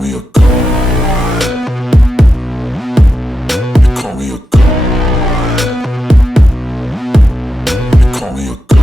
me a god. They call me a god. They call me a god.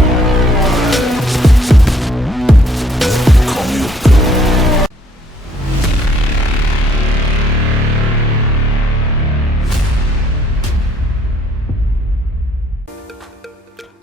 They call me a god.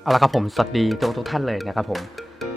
เอาละครับผม สวัสดีทุกทุกท่านเลยนะครับผม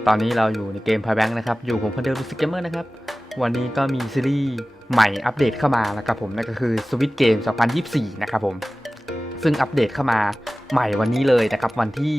ตอนนี้เราอยู่ในเกมพายแบงค์นะครับ อยู่ผมคนเดียวดูสเกมเมอร์นะครับ วันนี้ก็มีซีรีส์ใหม่อัปเดตเข้ามานะครับผมนั่นก็คือ Switch Game 2024 นะครับผม ซึ่งอัปเดตเข้ามาใหม่วันนี้เลยนะครับ วันที่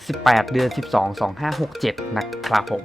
18 เดือน 12 2567 นะครับผม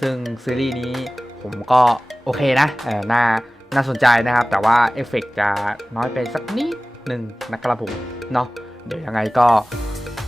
ซึ่งซีรีส์นี้ผมก็โอเคนะเออน่าน่าสนใจนะครับ แต่ว่าเอฟเฟกต์จะน้อยไปสักนิดหนึ่งนะครับผมเนาะเดี๋ยวยังไงก็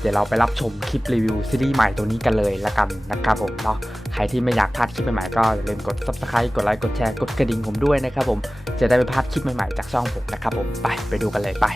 เดี๋ยวเราไปรับชมคลิปรีวิวซีรีส์ใหม่ตัวนี้กันเลยละกันนะครับผมเนาะใครที่ไม่อยากพลาดคลิปใหม่ๆก็อย่าลืมกด subscribe กดไลค์กดแชร์กดกระดิ่งผมด้วยนะครับผมจะได้ไม่พลาดคลิปใหม่ๆจากช่องผมนะครับผมไปไปดูกันเลยไป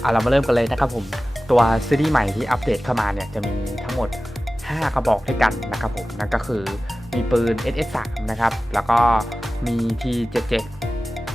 เอาเรามาเริ่มกันเลยนะครับผมตัวซีรีส์ใหม่ที่อัปเดตเข้ามาเนี่ยจะมีทั้งหมด 5 กระบอกด้วยกันนะครับผมนั่นก็คือมีปืน SS3 นะครับแล้วก็มี T77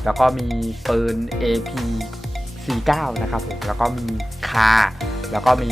แล้วก็มีปืน AP49 นะครับผมแล้วก็มีคา แล้วก็มี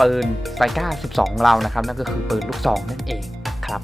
ปืนไซก้า 12 เรานะครับ นั่นก็คือปืนลูกซองนั่นเองครับ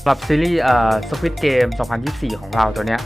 สำหรับซีรีส์เอ่อ Squid Game 2024 ของเราตัวเนี้ย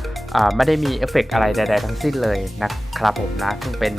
ไม่ได้มีเอฟเฟกต์อะไรใดๆทั้งสิ้นเลยนะครับผมนะ ซึ่งเป็น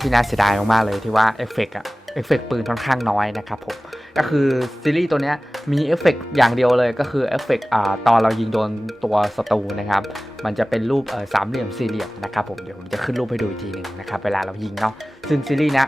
ที่น่าเสียดายมากๆเลยที่ว่าเอฟเฟกต์อะเอฟเฟกต์ปืนค่อนข้างน้อยนะครับผม ก็คือซีรีส์ตัวนี้มีเอฟเฟกต์อย่างเดียวเลยก็คือเอฟเฟกต์อ่าตอนเรายิงโดนตัวศัตรูนะครับ มันจะเป็นรูปสามเหลี่ยมสี่เหลี่ยมนะครับผมเดี๋ยวผมจะขึ้นรูปให้ดูอีกทีหนึ่งนะครับเวลาเรายิงเนาะซึ่งซีรีส์นี้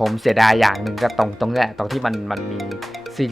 ผมเสียดายอย่างหนึ่งก็ตรงตรงนี้แหละตรงที่มันมันมีซี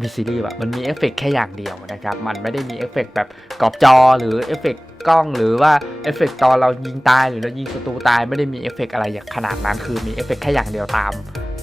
มีซีรีส์แบบมันมีเอฟเฟกต์แค่อย่างเดียวนะครับมันไม่ได้มีเอฟเฟกต์แบบกรอบจอหรือเอฟเฟกต์กล้องหรือว่าเอฟเฟกต์ตอนเรายิงตายหรือเรายิงศัตรูตายไม่ได้มีเอฟเฟกต์อะไรอย่างขนาดนั้นคือมีเอฟเฟกแค่อย่างเดียวตาม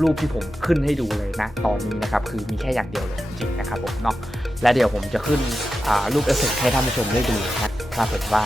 รูปที่ผมขึ้นให้ดูเลยนะ ตอนนี้นะครับคือมีแค่อย่างเดียวเลยจริงๆนะครับผมเนาะและเดี๋ยวผมจะขึ้นรูปเอฟเฟกต์ให้ท่านผู้ชมได้ดูนะครับผมว่า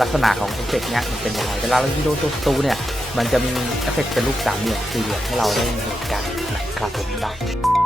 ลักษณะของเอฟเฟกต์เนี้ยมันเป็นยังไงเวลาเราที่โดนตัวตูเนี่ยมันจะมีเอฟเฟกต์เป็นรูปสามเหลี่ยมสี่เหลี่ยมให้เราได้เห็นกันนะครับผมเนาะ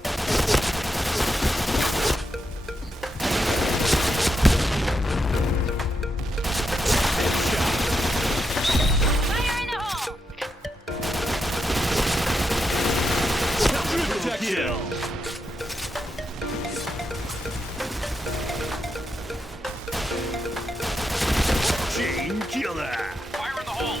Killer. Fire in the hole.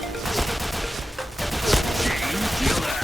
Chain Killer.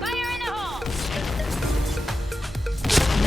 Fire in the hole!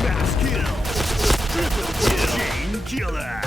Mass kill. Triple kill. Chain Killer.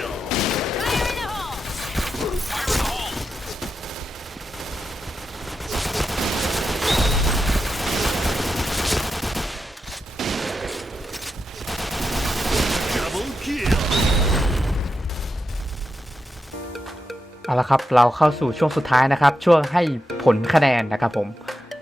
เอาละครับเราเข้าสู่ช่วงสุดท้ายนะครับ ช่วงให้ผลคะแนนนะครับผม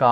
ก็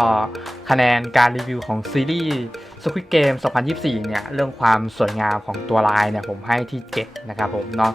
คะแนนการรีวิวของซีรีส์ Squid Game 2024 เนี่ย เรื่องความสวยงามของตัวลายเนี่ย ผมให้ที่ 7 นะครับผมเนาะ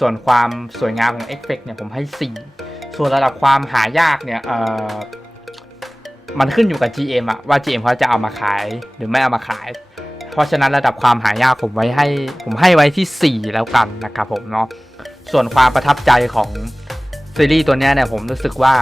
ส่วนความสวยงามของเอฟเฟกเนี่ย ผมให้ 4 ส่วนระดับความหายากเนี่ยเอ่อมันขึ้นอยู่กับ GM อะว่า GM เขาจะเอามาขายหรือไม่เอามาขาย เพราะฉะนั้นระดับความหายากผมไว้ให้ผมให้ไว้ที่ 4 แล้วกันนะครับผมเนาะส่วนความประทับใจของ ซีรีส์ตัวเนี้ยเนี่ยผมรู้สึกว่า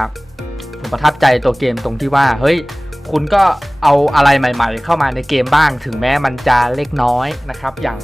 ผมประทับใจตัวเกมตรงที่ว่า เฮ้ย คุณก็เอาอะไรใหม่ ๆ เข้ามาในเกมบ้าง ถึงแม้มันจะเล็กน้อยนะครับ อย่าง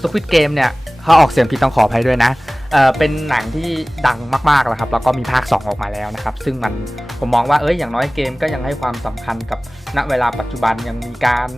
Squid Game เนี่ยเขาออกเสียงผิดต้องขออภัยด้วยนะเออเป็นหนังที่ดังมากๆแล้วครับ แล้วก็มีภาค 2 ออกมาแล้วนะครับ ซึ่งมันผมมองว่าเอ้ยอย่างน้อยเกมก็ยังให้ความสำคัญกับณเวลาปัจจุบันยังมีการ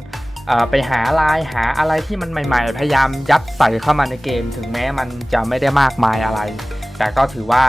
ไปหาลายหาอะไรที่มันใหม่ ๆ พยายามยัดใส่เข้ามาในเกม ถึงแม้มันจะไม่ได้มากมายอะไร แต่ก็ถือว่า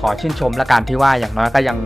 ขอชื่นชมและกันที่ว่าอย่างน้อยก็ยัง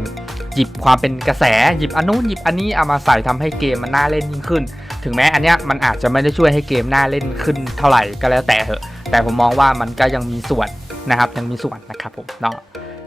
หยิบความเป็นกระแสหยิบอันนู้นหยิบอันนี้เอามาใส่ทำให้เกมมันน่าเล่นยิ่งขึ้น ถึงแม้อันเนี้ยมันอาจจะไม่ได้ช่วยให้เกมน่าเล่นขึ้นเท่าไหร่ก็แล้วแต่เหอะ แต่ผมมองว่ามันก็ยังมีส่วนนะครับยังมีส่วนนะครับผมเนาะ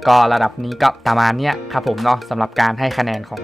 ก็ระดับนี้ก็ประมาณเนี้ยครับผมเนาะสำหรับการให้คะแนนของ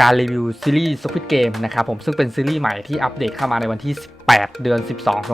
การรีวิวซีรีส์ Squid Game นะครับผมซึ่งเป็นซีรีส์ใหม่ที่อัปเดตเข้ามาในวันที่ 18 เดือน 12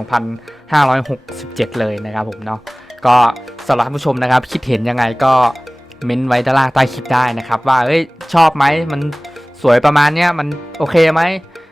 2567 เลยนะครับผมเนาะก็สำหรับท่านผู้ชมนะครับ คิดเห็นยังไงก็เม้นไว้ด้านล่างใต้คลิปได้นะครับ ว่าเอ้ยชอบไหมมันสวยประมาณเนี้ยมันโอเคไหม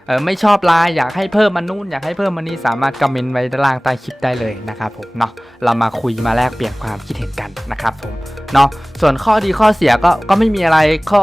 เออไม่ชอบลายอยากให้เพิ่มมันนู่นอยากให้เพิ่มมันนี่สามารถคอมเมนต์ไว้ด้านล่างใต้คลิปได้เลยนะครับผมเนาะเรามาคุยมาแลกเปลี่ยนความคิดเห็นกันนะครับผมเนาะส่วนข้อดีข้อเสียก็ก็ไม่มีอะไรข้อ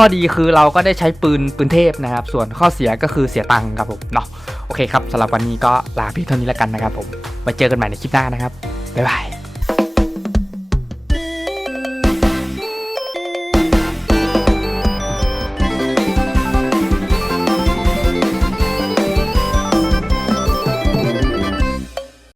ข้อดีคือเราก็ได้ใช้ปืนปืนเทพนะครับ ส่วนข้อเสียก็คือเสียตังค์ครับผมเนาะโอเคครับสำหรับวันนี้ก็ลาเพียงเท่านี้แล้วกันนะครับผมไว้เจอกันใหม่ในคลิปหน้านะครับบ๊ายบาย